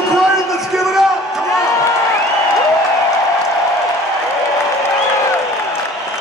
great. Let's give it up. Come on.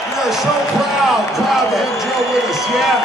We are so proud, proud to have Joe with us. Yeah.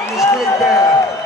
And this great band.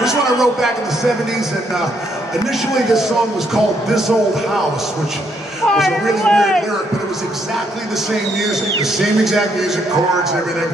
This one I wrote back in the 70s, and uh, initially this song was called This Old House, which was a really weird lyric, but it was exactly the same music, the same exact music, chords, everything.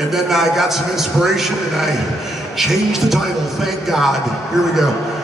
And then I got some inspiration and I changed the title, thank God. Here we go.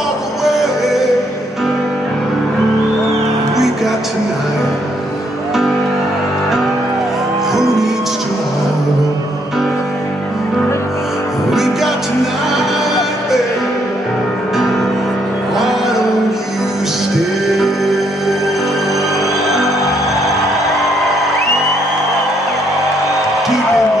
Deep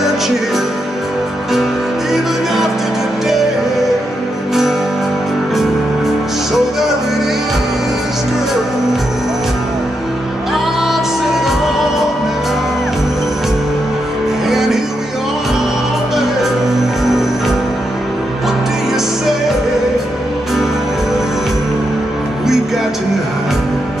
tonight.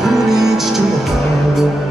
Who needs tomorrow?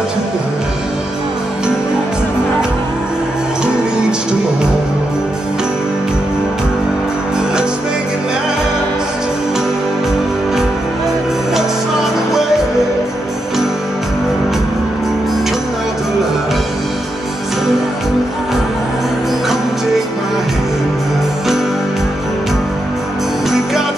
got to the